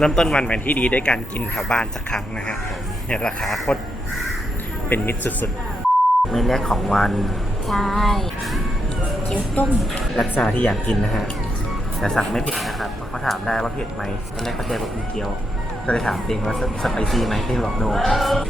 เริ่มต้นวันใหม่ที่ดีด้วยการกินแถวบ้านสักครั้งนะฮะผมในราคาโคตรเป็นมิตรสุดๆเมนูแรกของวัน ใช่เกี๊ยวต้ม รักษาที่อยากกินนะฮะแต่สั่งไม่เผ็ดนะครับเพราะเขาถามได้ว่าเผ็ดไหมตอนแรกเขาใจว่าเป็นเกี๊ยว ก็เลยถามเต็งว่าสไปซี่ไหมเต็งบอกโน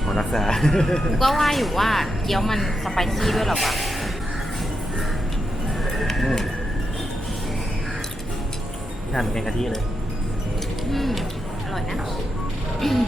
ของรักษาก็ว่าอยู่ว่าเกี๊ยวมันสไปซี่ด้วยเหรอวะอืมทานเป็นกะทิเลย อืมอ ร่อยนะ อืม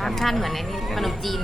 รสชาติเหมือนในนี่ขนมจีน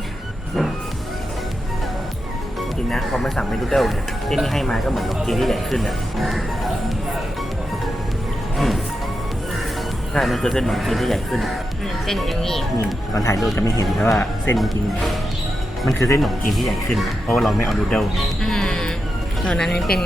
จริงนะพอมาสั่งเมนูเดิลเนี่ยที่นี่ให้มาก็เหมือนขนมจีนที่ใหญ่ขึ้นอะอืมใช่มันคือเส้นขนมจีนที่ใหญ่ขึ้นอืมเส้นอย่างนี้ อืมตอนถ่ายรูปจะไม่เห็นแต่ว่าเส้นจริงๆมันคือเส้นขนมจีนที่ใหญ่ขึ้น เพราะว่าเราไม่เอานูเดิลไงอืมส่วนนั้นเป็น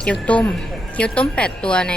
เกี๊ยวต้มเกี๊ยวต้มแปดตัวใน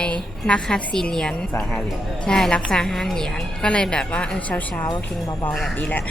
ราคาสี่เหรียญซาห้าเหรียญใช่รักษาห้าเหรียญก็เลยแบบว่าเออเช้าเช้าๆกินเบาๆแหละดีแหละ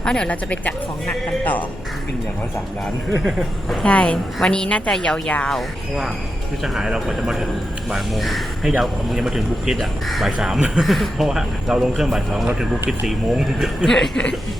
เพราะเดี๋ยวเราจะไปจัดของหนักกันต่อกินอย่างละสามล้าน ใช่ วันนี้น่าจะยาวเพราะว่าที่จะหายเรากว่าจะมาถึงบ่ายโมง ให้ยาวกว่ามึงจะมาถึงบุกคิดอะบ่ายสามเพราะว่าเราลงเครื่องบ่ายสองเราถึงบุกคิดสี่โมง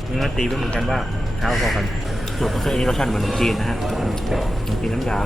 นี่ก็ตีไปเหมือนกันว่าเช้าพอกันส่วนของเครื่องนี้รสชาติเหมือนขนมจีนนะฮะขนมจีนน้ำยา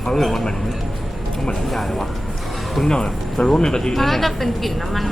เขารู้สึกว่ามัน มันเหมือนน้ำยาเลยวะคุณเนอะแต่รู้ว่ามีกะทิๆแน่น่าจะเป็นกลิ่นน้ำมัน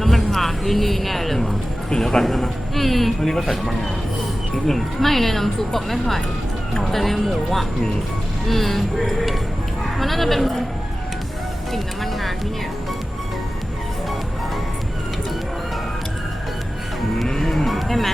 น้ำมันงาที่นี่แน่เลยว่ะกลิ่นเดียวกันใช่ไหมอืม อันนี้ก็ใส่น้ำมันงานิดนึงไม่ในน้ำซุปอะไม่ใส่แต่ในหมูอะ มีอืม มันน่าจะเป็นกลิ่นน้ำมันงาที่เนี่ย อืมใช่ไหม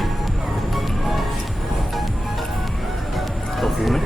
โตฟูไหม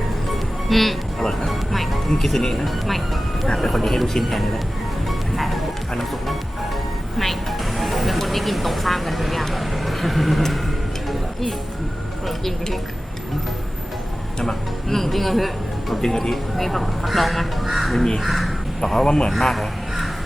อืม อร่อยนะ ไม่มึงกินซีนี่นะไม่อะเป็นคนนี้ให้ลูกชิ้นแทนเลยนะแต่เอาน้ำซุปนะไม่เป็นคนที่กินตรงข้ามกันทุกอย่างอืมขนมจีนกะทิใช่ไหมขนมจีนกะทิขนมจีนกะทิมีผักผักดองไหมไม่มีบอกเขาว่าเหมือนมากเลย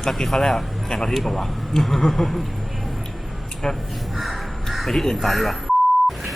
เรากินเขาวแรกแข่งกะทิเปล่าวะครับไปที่อื่นต่อดีกว่า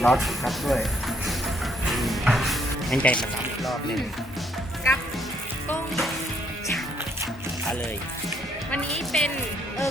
ลอสครับด้วยตั้งใจมารับอีกรอบหนึง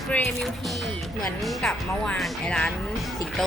เออร์เกรมิลทีเหมือนกับเมื่อวานไอ้ร้านสิงโต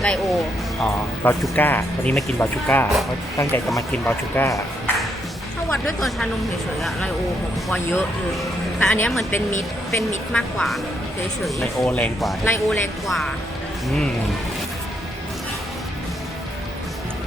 ไลโอ อ๋อบาชูก้าวันนี้ไม่กินบาชูก้าเขาตั้งใจจะมากินบาชูก้าถ้าวัดด้วยตัวชานมเฉยๆอะไลโอผมว่าเยอะเลยแต่อันเนี้ยเหมือนเป็นมิดเป็นมิดมากกว่าเฉยไลโอแรงกว่า ๆไลโอแรงกว่า อืม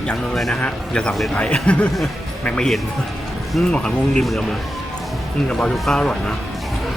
อย่างหนึงเลยนะฮะ อย่าสั่งเลยไทยแม่งไม่เห็นอืมหอยมุงดีเหมือนเดิมเลยอืมกับบาชูก้าอร่อยนะ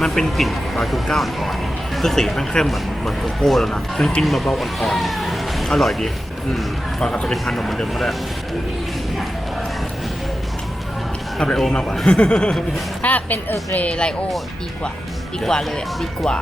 มันเป็นกลิ่นบาชูก้าอ่อนๆ คือสีแม่งเข้มเหมือนเหมือนโกโก้แล้วนะเป็นกลิ่นเบาๆอ่อนๆ อร่อยดี อืมก่อนกลับไปเป็นทานนมเหมือนเดิมก็ได้ชอบไลโอมากกว่า ถ้าเป็นเออร์เกรไลโอดีกว่า ดีกว่าเลยอะดีกว่า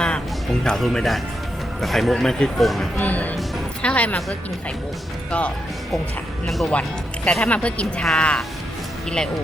มากคงชาสู้ไม่ได้ แต่ไข่มุกแม่งคือโกงนะๆ อืม ถ้าใครมาเพื่อกินไข่มุกก็กงชา number one แต่ถ้ามาเพื่อกินชา กินไลโอ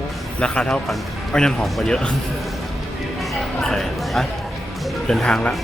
ราคาเท่ากันก็ยังหอมกว่าเยอะ โอเคอะ เดินทางละ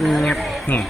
อืม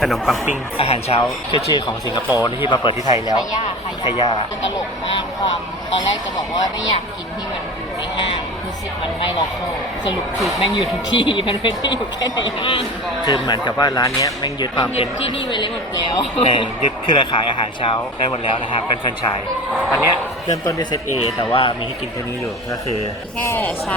ขนมปังปิ้ง อาหารเช้าขึ้นชื่อของสิงคโปร์ที่มาเปิดที่ไทยแล้วขายาขายาตลกมากความ ตอนแรกจะบอกว่าไม่อยากกินที่มันอยู่ในห้างรู้ สึกมันไม่ล็อกโลสรุปคือแม่งอยู่ทุกที่ มันไม่ได้อยู่แค่ในห้างคือเหมือนกับว่าร้านเนี้ยแม่งยึดความยึเป็ดนที่นี่ไปเลยหมดแล้วแหม่ยึดคือราขายอาหารเช้าได้หมดแล้วนะครับเป็นแฟรนไชส์ตอนเนี้ยเริ่มต้นด้วยเซต A แต่ว่ามีให้กินตัวนี้อยู่ก็คือ แค่ชา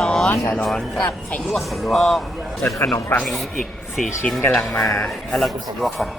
ร้อนชาร้อนกักับบไข่ลวกไข่ลวกฟองส่วนขนมปังอีก 4 ชิ้นกำลังมา แล้วเรากินไข่ลวกก่อน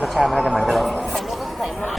รสชาติมันน่าจะเหมือนกันเลยไข่ลวกก็ใส่หมด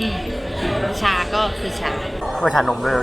อืมชาก็คือชาก็ชานมด้วย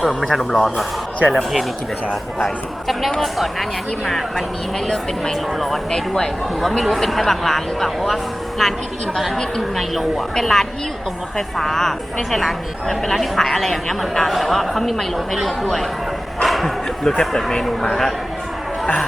เออไม่ชานมร้อนว่ะเชื่อแล้วประเทศนี้กินแต่ชาทั่วไปจำได้ว่าก่อนหน้านี้ที่มา มันมีให้เลือกเป็นไมโลร้อนได้ด้วยหรือว่าไม่รู้ว่าเป็นแค่บางร้านหรือเปล่า เพราะว่าร้านที่กินตอนนั้นที่กินไมโลอะ เป็นร้านที่อยู่ตรงรถไฟฟ้า ไม่ใช่ร้านนี้แต่เป็นร้านที่ขายอะไรอย่างเงี้ยเหมือนกัน แต่ว่าเขามีไมโลให้เลือกด้วย รู้แค่เปิดเมนูมาก็อ่า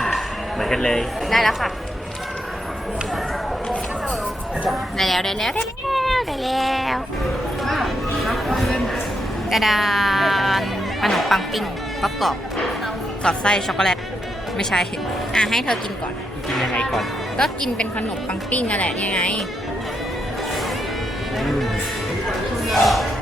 เหมือนกันเลย ได้แล้วค่ะ ได้แล้วได้แล้วได้แล้วได้แล้วกระดาน ขนมปังปิ้งกรอบกรอบสอดไส้ช็อกโกแลตไม่ใช่ อะให้เธอกินก่อน กินยังไงก่อน ก็กินเป็นขนมปังปิ้งนั่นแหละยังไงอืม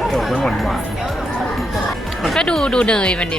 เออไม่หวานหวานก็ดูดูเนยมันดิ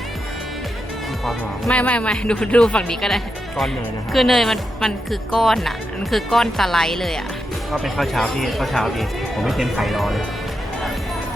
มีความหวานไม่ไม่ไม่ดูดูฝั่งนี้ก็ได้ ก้อนเนยนะฮะคือเนยมันมันคือก้อนอะ มันคือก้อนสไลด์เลยอะก็เป็นข้าวเช้าที่ข้าวเช้าดีผมไม่เต็มไข่รอเลย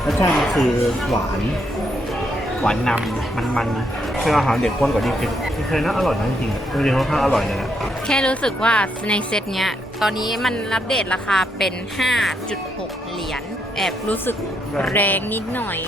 รสชาติมันคือหวาน หวานนำมันมันๆคืออาหารเด็กข้นกว่านี้คือคือเคยนะอร่อยนะจริงๆจริงๆค่อนข้างอร่อยเลยนะแค่รู้สึกว่าในเซตเนี้ย ตอนนี้มันอัปเดตราคาเป็น 5.6 เหรียญ แอบรู้สึกแรงนิดหน่อย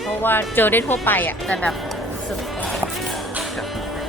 เพราะว่าเจอได้ทั่วไปอะแต่แบบรู้สึก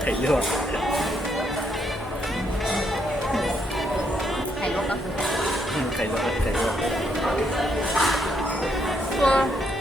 ไข่ลวกไข่ลวกก็คืออืมไข่ลวกไข่ลวกตัว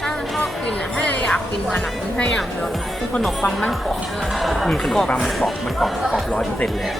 ถ้าชอบกินอะถ้าอยากกินกันอะไม่ใช่อย่างเดียวคือขนมปังมันกรอบด้วยอืมขนมปังมันกรอบมันกรอบกรอบร้อยเปอร์เซ็นต์เลยอะ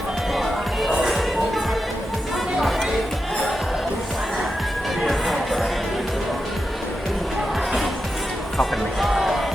เข้ากันไหม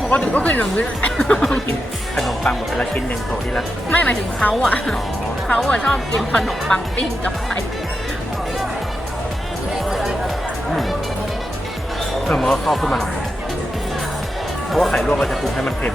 ปกติก็กินอย่างนี้กินขนมปังแบบละชิ้นหนึ่งโถที่ละไม่หมายถึงเขาอะเขาอะชอบกินขนมปังปิ้งกับไข่อืมเพิ่มมันก็เข้าขึ้นมาหน่อย เพราะว่าไข่ลวกเราจะปรุงให้มันเค็ม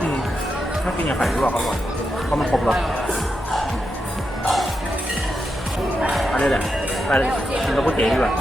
อืมถ้ากินกับไข่ลวกอร่อยเพราะมันครบรสเอันนี้แหละไปกินกับก๋วยเตี๋ยวดีกว่า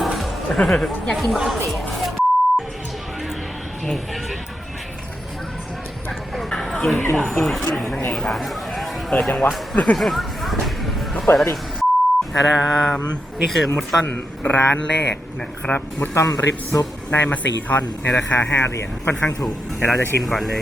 อยากกินบักเต๋กินกินกินกินนั่นไงร้าน เปิดยังวะ ต้องเปิดแล้วดิ ทาดามนี่คือมุตตันร้านแรกนะครับ มุตตันริบซุปได้มา 4 ท่อน ในราคา 5 เหรียญค่อนข้างถูก เดี๋ยวเราจะชิมก่อนเลย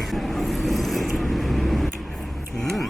อืม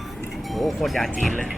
โหโคตรยาจีนเลย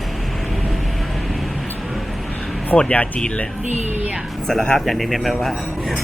โคตรยาจีนเลย ดีอะสารภาพอย่างหนึงเนี่ยแม้ว่า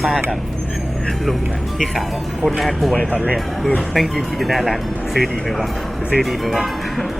ป้ากับลุงอะที่ขายอะโคตรน่ากลัวเลยตอนแรกคือตั้งยืนคิดอยู่หน้าร้านซื้อดีไหมวะซื้อดีไหมวะ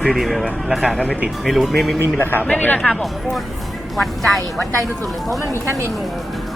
ซื้อดีไหมวะราคาก็ไม่ติดไม่รู้ไม่ไม่ไม่มีราคาบอกไม่มีเลย ราคาบอกโคตร วัดใจวัดใจสุดๆเลยเพราะมันมีแค่เมนู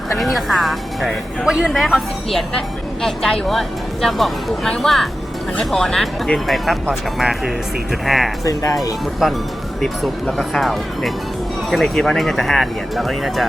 แต่ไม่มีราคาใช่กูก็ยื่นไปให้เขาสิบเหรียญก็แอบใจอยู่ว่าจะบอกถูกไหมว่ามันไม่พอนะเดินไปปั๊บตอนกลับมาคือ 4.5 ซึ่งได้มุตตันดิบซุปแล้วก็ข้าวหนึ่งก็เลยคิดว่าน่าจะ5เหรียญแล้วก็นี่น่าจะ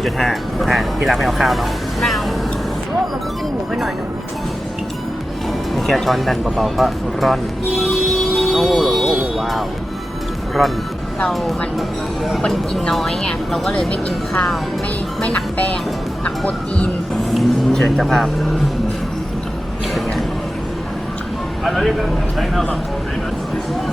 0.5อ่าที่รักไม่เอาข้าวเนาะนาวโอ้มันก็กินหมูไปหน่อยนึงมีแค่ช้อนดันเบาๆก็ร่อน โอ้โหว้าว ร่อน เรามันคนกินน้อยไงเราก็เลยไม่กินข้าว ไม่ไม่หนักแป้ง หนักโปรตีน เชิญเจ้าภาพเป็นไง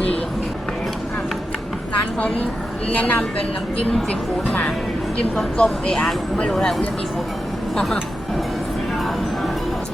ดีอะร้านเขาแนะนำเป็นน้ำจิ้มซีฟู้ดมาจิ้มส้มๆเออาลูกไม่รู้อะไรว่าจะซีฟู้ด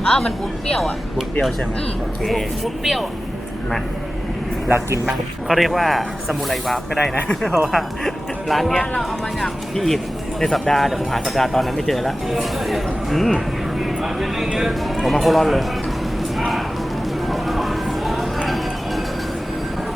อ๋อมันบูดเปรี้ยวอะ บูดเปรี้ยวใช่ไหมอืมโอเคบูดเปรี้ยวอะมา เรากินบ้างเขาเรียกว่าสมุไรวาร์ปก็ได้นะ เพราะว่าร้านเนี้ยเราเอามาจากพี่อิดในสัปดาห์เดี๋ยวผมหาสัปดาห์ตอนนั้นไม่เจอแล้วอืมผมมาโคตรร้อนเลย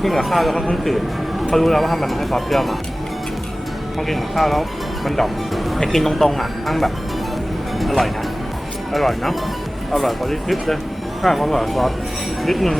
กินกับข้าวแล้วก็ต้องตื่นเขารู้แล้วว่าทำไมมันให้ซอสเปรี้ยวมาพอกินกับข้าวแล้วมันดอกไอ้กินตรงๆอะตั้งแบบ อร่อยนะ อร่อยเนอะอร่อยกว่าที่คิดเลยข้าวอร่อยกว่าซอสนิดนึง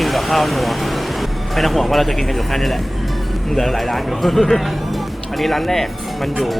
กินกับข้าวนัวไม่ต้องห่วงว่าเราจะกินกันอยู่แค่นี้แหละเหลือหลายร้านอยู่ อันนี้ร้านแรกมันอยู่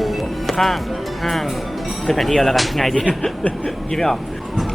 ข้างห้างเป็นแผนที่เอาแล้วกันง่ายดีคิดไม่ออก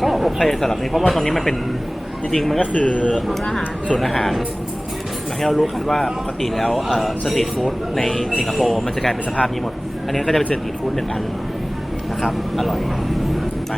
ก็โอเคสำหรับนี้เพราะว่าตรงนี้มันเป็นจริงๆ มันก็คือร้านอาหารศูนย์อาหารมาให้เรารู้กันว่าปกติแล้วเอ่อสตรีทฟู้ดในสิงคโปร์มันจะกลายเป็นสภาพนี้หมด อันนี้ก็จะเป็นสตรีทฟู้ดหนึ่งอันนะครับ อร่อย ไป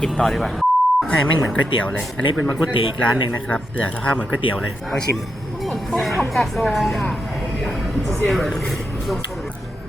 กินต่อดีกว่า ใช่ไม่เหมือนก๋วยเตี๋ยวเลย อันนี้เป็นมันก๋วยเตี๋ยวอีกร้านหนึ่งนะครับแต่สภาพเหมือนก๋วยเตี๋ยวเลยลองชิมเหมือนต้มทำกาดดองอะ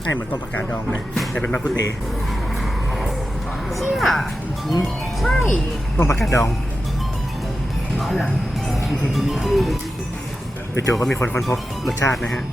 ใช่เหมือนต้มผักกาดดองเลยแต่เป็นมันก๋วยเตี๋ยวเชี่ยอืมใช่ต้มผักกาดดองจู่ๆก็มีคนค้นพบรสชาตินะฮะ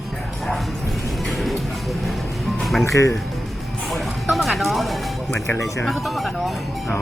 มันคือต้มผักกาดดอง เหมือนกันเลยใช่ไหมมันคือต้มผักกาดดอง อ๋อ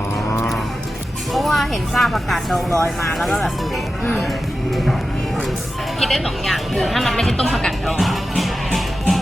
เพราะว่าเห็นซากผักกาดดองลอยมาแล้วก็แบบอืมคิดได้สองอย่างคือถ้ามันไม่ใช่ต้มผักกาดดอง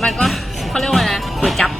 มันก็เขาเรียกว่าอะไรนะก๋วยจับ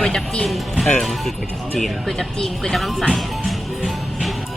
ก๋วยจับจีนเออมันคือก๋วยจั๊บจีนก๋วยจับจีนก๋วยจับน้ำใสอะ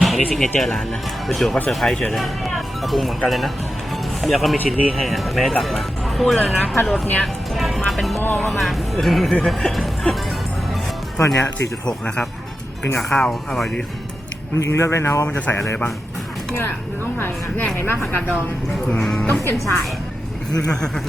อันนี้ซิกเนเจอร์ร้านนะจู่ๆก็เซอร์ไพรส์เฉยเลยกระปรุงเหมือนกันเลยนะแล้วก็มีชิลลี่ให้นะไม่ได้ตักมา พูดเลยนะ ถ้ารสเนี้ยมาเป็นหม้อก็มาตัวเนี้ย4.6 นะครับ กินกับข้าว อร่อยดี จริงๆเลือกได้นะว่ามันจะใส่อะไรบ้างนี่แหละมันต้องใส่นะเนี่ยเห็นไหมผักกาดดอง อืม ต้องเกียมชาย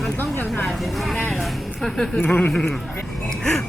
มันต้องเกียมชายเป็นไม่ได้เหรอ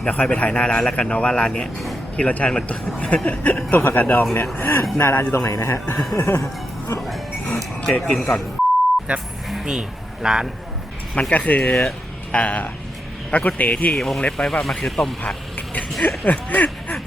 เดี๋ยวค่อยไปถ่ายหน้าร้านแล้วกันเนาะว่าร้านเนี้ยที่รสชาติมันต้มต้มผักกาดดองเนี่ย หน้าร้านอยู่ตรงไหนนะฮะ โอเคกินก่อนครับนี่ร้าน มันก็คือเอ่อปากุเตที่วงเล็บไว้ว่ามันคือต้มผัก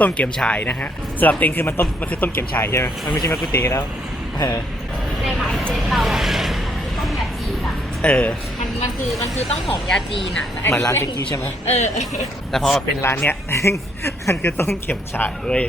ต้มเกี๊ยมชายนะฮะสำหรับเต็งคือมันต้มมันคือต้มเกี๊ยมชายใช่ไหมมันไม่ใช่มะกุเตแล้วเออในหมายเซตเราอะต้มยาจีนอะเออ มันมันคือมันคือต้องหอมยาจีนอะแต่เหมือนร้านเมื่อกี้ใช่ไหมเออ แต่พอเป็นร้านเนี้ย มันคือต้มเข็มฉายเว้ย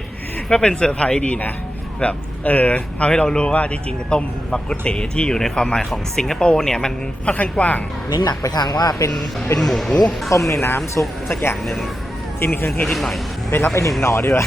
ก็เป็นเซอร์ไพรส์ดีนะ แบบ เออทำให้เรารู้ว่าจริงๆต้มบักกุเตที่อยู่ในความหมายของสิงคโปร์เนี่ยมันค่อนข้างกว้าง เน้นหนักไปทางว่าเป็นเป็นหมูต้มในน้ำซุปสักอย่างหนึ่ง ที่มีเครื่องเทศนิดหน่อย ไปรับไอหนึ่งหน่อดีกว่า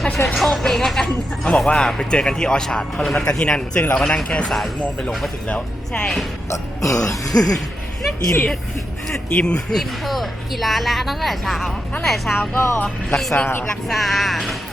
เผชิญโชคเองแล้วกันเขาบอกว่าไปเจอกันที่ออชาร์ดเพราะเรานัดกันที่นั่น ซึ่งเราก็นั่งแค่สายโมงไปลงก็ถึงแล้ว ใช่เอออิ่มอิ่มกินเพิ่มกี่ร้านแล้วตั้งแต่เช้าตั้งแต่เช้าก็ลักซากินลักซา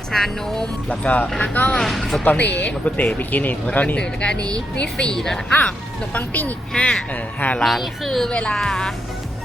ชานม แล้วก็แล้วก็แล้วตอนเต๋บักกุเตไปกินอีกแล้วก็นี่เต๋แล้วก็อันนี้นี่สี่แล้วนะอ้าวขนมปังปิ้งอีกห้าเออห้าร้านนี่คือเวลา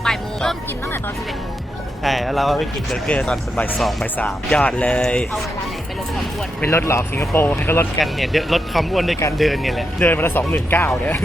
บ่ายโมงเริ่มกินตั้งแต่ตอนสิบเอ็ดโมง ใช่แล้วเราก็ไปกินเบอร์เกอร์ตอนบ่ายสองบ่ายสามยอดเลย เอาเวลาไหนไปลดความอ้วนเป็นรถหลอกสิงคโปร์ให้เขาลดกันเนี่ยเดินลดความอ้วนด้วยการเดินเนี่ยแหละ เดินมาละสองหมื่นเก้าเนี่ย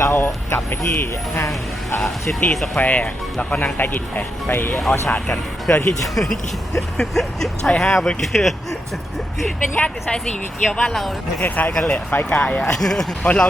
เรากลับไปที่ห้างซิตี้สแควร์แล้วก็นั่งใต้ดินไปไปออชาร์ดกัน เพื่อที่จะใช้ห้าเบอร์เกอร์ เป็นญาติกับชายสี่มีเกียวบ้านเรา คล้ายๆกันแหละไฟกายอะ เพราะเรา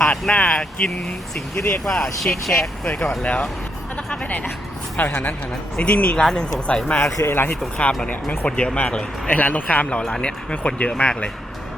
ปาดหน้ากินสิ่งที่เรียกว่าเชคแชกไปก่อนแล้วแล้วต้องข้ามไปไหนนะ ข้ามไปทางนั้นทางนั้นจริงๆมีอีกร้านหนึ่งสงสัยมากคือไอ้ร้านที่ตรงข้ามเราเนี่ยแม่งคนเยอะมากเลยไอ้ร้านตรงข้ามเราร้านเนี้ยแม่งคนเยอะมากเลย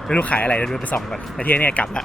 ไม่รู้ขายอะไรเดี๋ยวดูไปส่องก่อนแต่ที่นี่กลับละ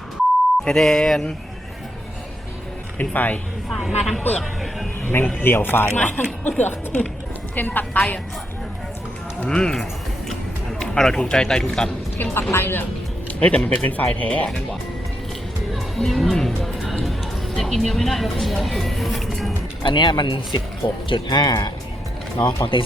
เทเดนเป็นไฟมาทั้งเปลือกแม่งเดี่ยวไฟมาว่ะทั้งเปลือกเค็มตัดไตอะอืมอร่อยถูกใจใจถูกตัดเค็มตัดไตเลยอะเฮ้ยแต่มันเป็นเป็นไฟแท้นั่นหว่าอืมแต่กินเยอะไม่ได้เรากินเยอะ อันเนี้ยมัน 16.5 เนาะของเต็ง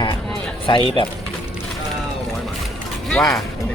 18.5 ไซส์แบบ ว่า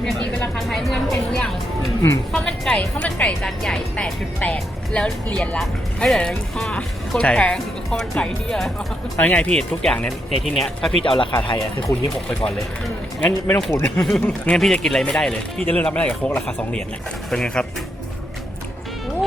อยากกินเป็นราคาไทยเงื่อนเป็นทุกอย่างอืม ข้าวมันไก่ข้าวมันไก่จานใหญ่ 8.8 แล้วเหรียญละไม่เหลือยี่ห้าคนใช่ แพงข้าวมันไก่ที่อะไรวะเอาง่ายๆพี่ทุกอย่างเนี่ยในที่เนี้ยถ้าพี่จะเอาราคาไทยอะคือคูณที่หกไปก่อนเลย งั้นไม่ต้องคูณ งั้นพี่จะกินอะไรไม่ได้เลย พี่จะเลือกรับไม่ได้กับโค้กราคาสองเหรียญเนี่ยเป็นไงครับ โอ้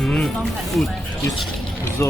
อืม ลองกันอุดจิส โซ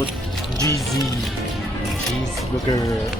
จีซีชีสเบอร์เกอร์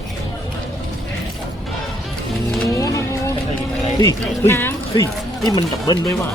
เฮ้ยเฮ้ยเฮ้ยนี่มันดับเบิลด้วยว่ะ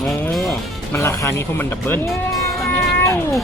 เออมันราคานี้เพราะมันดับเบิล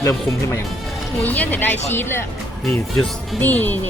เริ่มคุ้มขึ้นมายังโหเยี่ยเสียดายชีสเลยอะนี่ just นี่ไง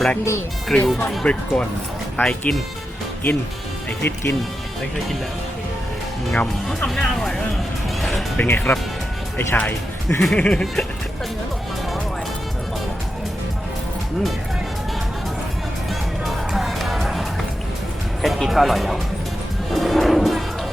black นี่ grill bacon ไปกิน กิน ไอพิษกินไม่เคยกินแล้วงเขาทำหน้าอร่อยด้วยำเป็นไงครับ ไอชาย แต่เนื้อหลกมันอร่อยอืมแค่กินก็อร่อยแล้ว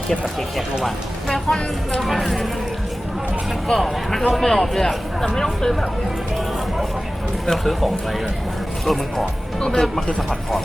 เทียบกับเค้กแจ็คเมื่อวานเบคอนเบคอนมันกรอบมันเอากรอบเลยอะแต่ไม่ต้องซื้อแบบ เรื่องซื้อของอะไรกันเออมันกรอบมันคือมันคือสัมผัสกรอบ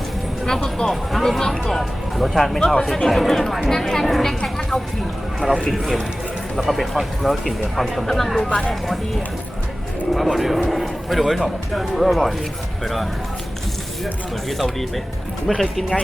มันคือกรอบมันคือเพิ่มกรอบรสชาติไม่เท่าเค้กแจ็คแน่นแค่แน่นแค่ท่านเอาผิวมันเรากลิ่นเค็มแล้วก็เบคอนแล้วก็กลิ่นเบคอนเสมอกำลังดูบัตแอนด์บอดี้ มาบอกดิวไม่ดูไว้ช็อปเอออร่อยเคยได้เหมือนที่ซาอุดีเป๊ะผมไม่เคยกินไง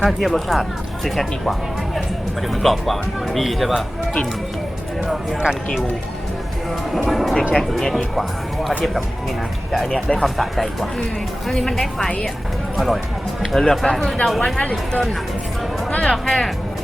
ถ้าเทียบรสชาติเค้กแจ็คดีกว่าหมายถึงมันกรอบกว่ามันมันดีใช่ป่ะกลิ่นการกิวเช็คแช็คอย่างเงี้ยดีกว่า ถ้าเทียบกับนี่นะ แต่อันเนี้ยได้ความสะใจกว่าอืมอันนี้มันได้ไฟอะ อร่อยแล้วเลือกก็ได้คือเดาว่าถ้าลิตเติ้ลอะน่าจะแค่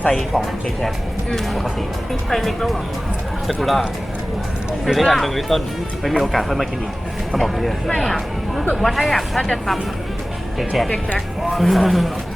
ไซส์ของเช็คแช็คอืม ปกติ นี่ไฟเล็กแล้วเหรอซากุระ มีเล็กอันหนึ่งลิตเติ้ลไม่มีโอกาสค่อยมากินอีกก็บอกไปเลยไม่อะรู้สึกว่าถ้าอยากถ้าจะทำอะเช็คแช็คเด็กแจ็ค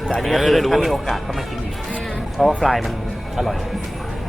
แต่อันนี้ก็คือถ้ามีโอกาสก็มากินอีก เพราะว่าฟลายมันอร่อย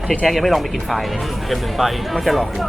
เช็คแช็คยังไม่ลองไปกินฟลายเลยเค็มถึงไปมันจะหลอกอยู่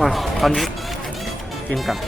อะตอนนี้กินกัน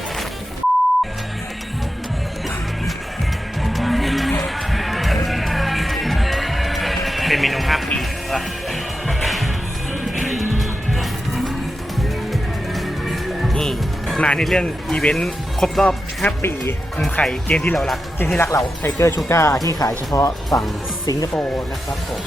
เป็นเมนูห้าปีว่ะ มาในเรื่องอีเวนต์ครบรอบ 5 ปีมุมไข่เกมที่เรารักเกมที่รักเราไทเกอร์ชูการ์ที่ขายเฉพาะฝั่งสิงคโปร์นะครับผม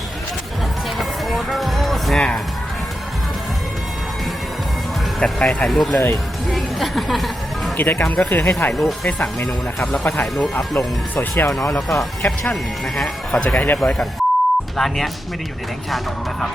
น่าจัดไปถ่ายรูปเลย กิจกรรมก็คือให้ถ่ายรูปให้สั่งเมนูนะครับ แล้วก็ถ่ายรูปอัพลงโซเชียลเนาะแล้วก็แคปชั่นนะฮะขอจัดการให้เรียบร้อยก่อน ร้านเนี้ยไม่ได้อยู่ในแรงชานมนะครับ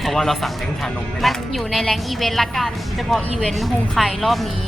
เพราะว่าเราสั่งแรงชานมไม่มัได้นอยู่ในแรงอีเวนต์ละกัน เฉพาะอีเวนต์ฮงไครอบนี้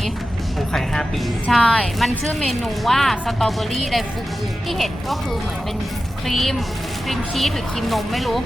คงไข่5ปี ใช่ มันชื่อเมนูว่าสตรอเบอรี่ไดฟุกุที่เห็นก็คือเหมือนเป็นครีม ครีมชีสหรือครีมนมไม่รู้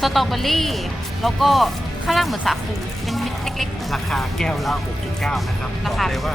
สตรอเบอรี่ แล้วก็ข้างล่างเหมือนสาคูเป็นเม็ดเล็ก ราคาแก้วละ6.9นะครับบราอกคา เลยว่า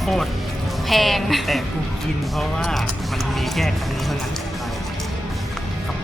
โคตรๆ แพง แต่กูกินเพราะว่ามันมีแค่ครั้งนี้เท่านั้น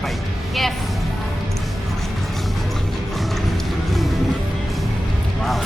ไปกลับไป yes ว้าว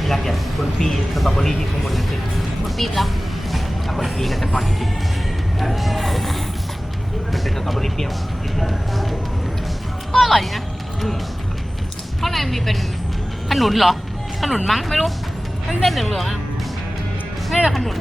มีรักอย่างบนปีสตรอเบอรี่ที่ข้างบนนั่นคือหมดปีบแล้วถ้าบนปีก็จะพอจริงๆมันเป็นสตรอเบอรี่เปรี้ยวนิดนึงก็อร่อยดีนะอืมข้างในมีเป็นขนุนเหรอ ขนุนมั้งไม่รู้เส้นๆเหลืองๆอะไม่ใช่ขนุน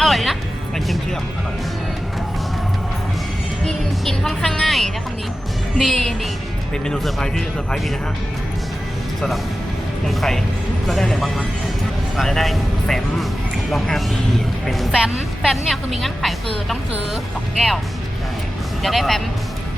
อร่อยดีนะมันเชื่อมๆอร่อย กินกินค่อนข้างง่ายใช้คำนี้ ดีดีเป็นเมนูเซอร์ไพรส์ที่เซอร์ไพรส์ดีนะฮะสำหรับคนไทยก็ได้อะไรบ้างนะเราจะได้แฟ้มรอบ5ปีเป็นแฟมแฟมเนี่ยคือมีงั้นไขคือต้องซื้อสองแก้วใช่ถึงจะได้แฟม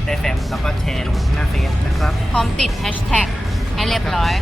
ได้แฟ้มแล้วก็แชร์ลงหน้าเฟซนะครับ พร้อมติดแฮชแท็กให้เรียบร้อย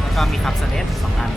แล้วก็มีคัพสเลสสองอัน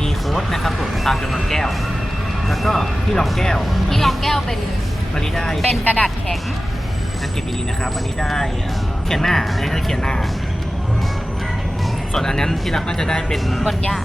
มีโค้ดนะครับผมตามจำนวนแก้ว แล้วก็ที่รองแก้วที่รองแก้วเป็น วันนี้ได้เป็นกระดาษแข็งนักเก็บดีๆนะครับวันนี้ได้เอ่อเขียนหน้าอันนี้ได้เขียนหน้า ส่วนอันนั้นที่รักน่าจะได้เป็นบนหญ้า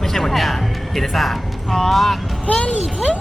ไม่ใช่วันย่าเทเรซ่าอ๋อเทลี่เทลี่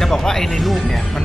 จะบอกว่าไอ้ในรูปเนี่ยมัน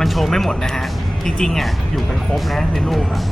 มันโชว์ไม่หมดนะฮะ จริงๆอะอยู่กันครบนะในรูปอะ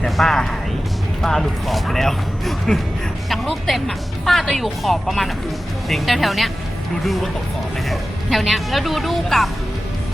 แต่ป้าหายป้าหลุดขอบไปแล้วจากรูปเต็มอะป้าจะอยู่ขอบประมาณแบบจริงแถวๆเนี้ย ดูดูว่าตกขอบนะฮะ แถวเนี้ยแล้วดูดูกับ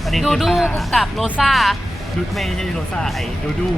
ประเด็นดูคือดูป้ากับโรซ่า ดูไม่ใช่โรซ่าไอ้ดูดู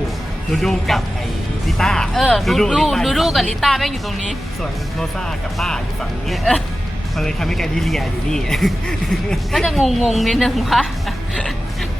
ดูดูกับไอ้ลิต้าเออดูดูลิต้าดูดูกับลิต้าแม่งอยู่ตรงนี้ ส่วนโรซ่ากับป้าอยู่ฝั่งนี้เออ มันเลยทำให้แกลิเลียอยู่นี่ ก็จะงงงๆนิดนึงว่า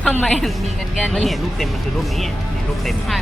ทำไมถึงมีกันแค่แล้วนี้เนี่ยรูปเต็มมันคือรูปนี้เนี่ยรูปเต็ม ใช่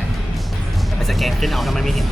ไปสแกนขึ้นเอาถ้ามันไม่เห็น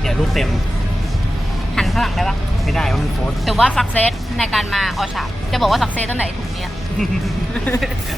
เนี่ยรูปเต็มหันข้างหลังได้ปะ ไม่ได้ว่ามันโพสต์แต่ว่าสักเซสในการมาออชาร์จะบอกว่าสักเซสตั้งแต่ไอ้ถุงเนี้ย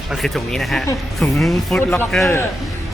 มันคือถุงนี้นะฮะ ถุงฟู้ด Food ล็อกเกอ Locker ร์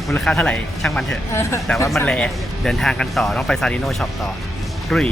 มูลค่าเท่าไหร่ช่างมันเถอะ เออ แต่ว่ามันแลเดินทางกันต่อ ต้องไปซาดิโนช็อปต่อ รุย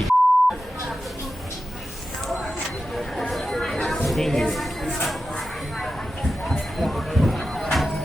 นี่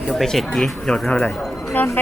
เดี๋ยวไปเช็ดดิโดนเท่าไหร่ โดนไป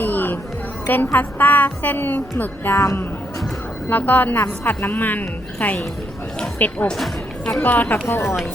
10.4 เป็นพาสต้าเส้นหมึกดำ แล้วก็น้ำผัดน้ำมันใส่เป็ดอบ แล้วก็ทัฟเฟิลออยล์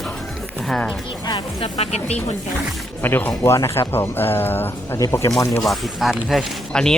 ฮ่าอีกอะสปาเกตตี้คนเดียวมาดูของอ้วนนะครับผม เอ่อ อันนี้โปเกมอนนี่หว่าผิดอันเฮ้ย อันนี้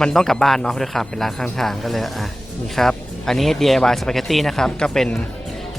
มันต้องกลับบ้านเนาะด้วยครับเป็นร้านข้างทางก็เลย อะ นี่ครับ อันนี้ DIY สปาเกตตี้นะครับ ก็เป็น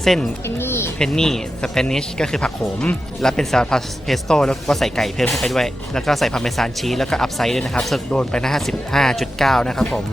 เส้นเป็นนี่เพนนี่สเปนิชก็คือผักโขม แล้วเป็นซาลาเพสโต้แล้วก็ใส่ไก่เพิ่มเข้าไปด้วย แล้วก็ใส่พาร์เมซานชีสแล้วก็อัพไซด์ด้วยนะครับสโดนไปนะ55.9 นะครับผม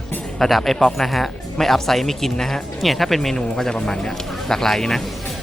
ระดับไอป๊อกนะฮะ ไม่อัพไซด์ไม่กินนะฮะ เนี่ยถ้าเป็นเมนูก็จะประมาณเนี้ยหลากหลายดีนะ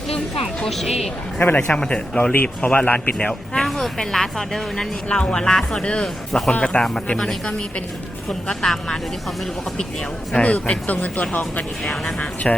ลืมสั่งโคชเอกไม่เป็นไรช่างมันเถอะเรารีบเพราะว่าร้านปิดแล้วนั่นคือเป็นลาสออเดอร์นั่นเองเราอะลาสออเดอร์แล้วคนก็ตามมาเต็มเลยตอนนี้ก็มีเป็นคนก็ตามมาโดยที่เขาไม่รู้ว่าเขาปิดแล้วใช่ก็คือเป็นตัวเงินตัวทองกันอีกแล้วนะคะใช่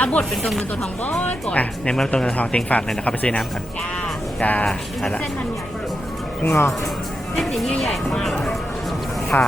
รับบทเป็นตัวเงินตัวทองบ่อยบ่อยอะในเมื่อตัวเงินทองเต็งฝากเลยนะเขาไปซื้อน้ำกันจ้าจ้าไปละเส้นมันใหญ่งอเส้นนี้ใหญ่มากพา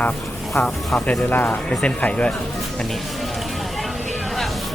พาพาเพเดล่าเป็นเส้นไข่ด้วย อันนี้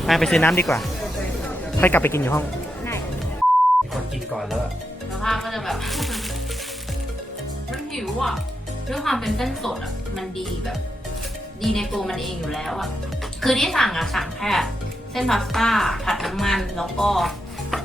อะไปซื้อน้ำดีกว่าค่อยกลับไปกินอยู่ห้องได้มีคนกินก่อนแล้วสภาพก็จะแบบ มันหิวอะด้วยความเป็นเส้นสดอะ มันดีแบบ ดีในตัวมันเองอยู่แล้วอะ คือที่สั่งอะสั่งแค่เส้นพาสต้าผัดน้ำมันแล้วก็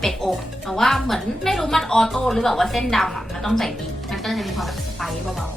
เป็ดอบแต่ว่าเหมือนไม่รู้มันออโต้หรือแบบว่าเส้นดำอะมันต้องใส่ดีมันก็จะมีความแบบสไปซ์เบา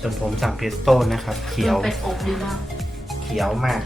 ส่วนผมสั่งเพสโต้นะครับ ๆเขียวเป็ดอบดีมากเขียวมาก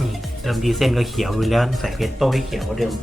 นี่เดิมดีเส้นก็เขียวอยู่แล้วใส่เพสโต้ให้เขียวกว่าเดิม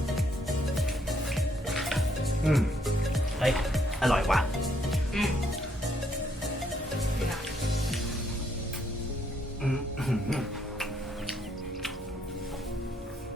อืมเฮ้ยอร่อยว่ะอืมอืม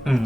อืม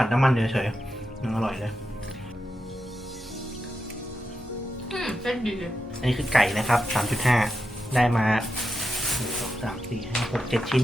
อืมอืมอผัดน้ำมันเฉยๆยังอร่อยเลยอืมเส้นดีอันนี้คือไก่นะครับ 3.5 ได้มาหนึ่งสองสามสี่ห้าหกเจ็ดชิ้น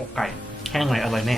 อกไก่ แห้งหน่อยอร่อยแน่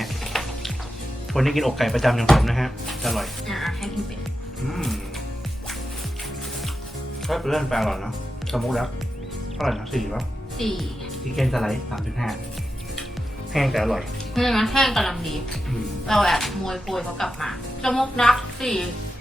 คนที่กินอกไก่ประจำอย่างผมนะฮะจะอร่อย อะให้กินเป็นอืมก็เป็นเรื่องแปลอร่อยเนาะสมมุติแล้วอร่อยนะสี่แล้วสี่ชิคเก้นสไลด์สามจุดห้าแห้งแต่อร่อย ใช่ไหมแห้งกำลังดี อืมเราแอบมวยโปรยเขากลับมาจมุกนักสี่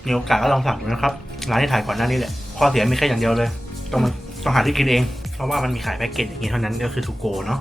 มีโอกาสก็ลองสั่งดูนะครับ ร้านที่ถ่ายก่อนหน้านี้แหละข้อเสียมีแค่อย่างเดียวเลย ต้องมันต้องหาที่กินเอง เพราะว่ามันมีขายแพ็กเกจอย่างนี้เท่านั้นก็คือทูโกเนาะ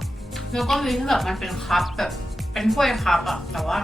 แล้วก็มีที่แบบมันเป็นคัพแบบเป็นถ้วยคัพอะแต่ว่า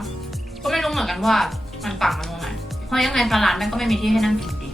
ก็ไม่รู้เหมือนกันว่ามันต่างกันตรงไหนเพราะยังไงตลาดมันก็ไม่มีที่ให้นั่งกินดี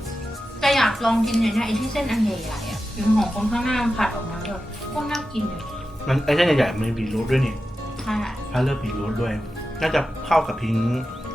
แต่อยากลองกินอย่างเนี้ยไอ้ที่เส้นอันใหญ่ๆอะถึงของคนข้างหน้ามันผัดออกมาแบบโคตรน่ากินเลยมันไอ้เส้นใหญ่ๆมันมีบีทรูทด้วยนี่ใช่ถ้าเลือกบีทรูทด้วย น่าจะเข้ากับพิง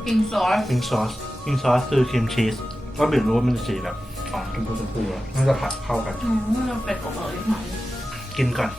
พิงซอสพิงซอสพิงซอสคือครีมชีสก็บีทรูทมันจะสีแบบของชมพูชมพูอะน่าจะผัดเข้ากัน อืมมันเป็ดอบเลยหน่อยกินก่อน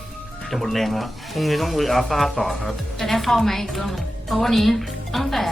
จะหมดแรงแล้วพรุ่งนี้ต้องลุยอัลฟาต่อครับ จะได้เข้าไหมอีกเรื่องหนึงเพราะวันนี้ตั้งแต่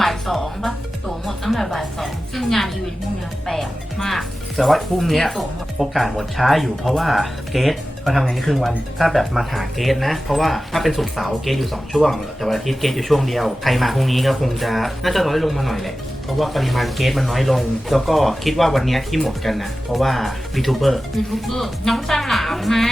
บ่ายสองปะตั๋วหมดตั้งแต่บ่ายสองซึ่งงานอีเวนต์พวกเนี้ยแปลกมากแต่ว่าพรุ่งนี้ตั๋วหมด โอกาสหมดช้าอยู่เพราะว่าเกส เขาทำงานแค่ครึ่งวัน ถ้าแบบมาหาเกสนะ เพราะว่าถ้าเป็นศุกร์เสาร์เกสอยู่ 2 ช่วง แต่วันอาทิตย์เกสอยู่ช่วงเดียว ใครมาพรุ่งนี้ก็คงจะน่าจะน้อยลงมาหน่อยแหละ เพราะว่าปริมาณเกสมันน้อยลง แล้วก็คิดว่าวันเนี้ยที่หมดกันนะ เพราะว่าวีทูเบอร์ ยูทูบเบอร์น้องสลามมา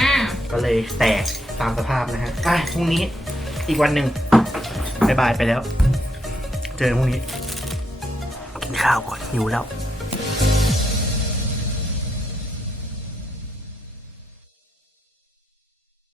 ก็เลยแตกตามสภาพนะฮะไปพรุ่งนี้อีกวันหนึ่งบายบายไปแล้ว เจอกันพรุ่งนี้กินข้าวก่อนหิวแล้ว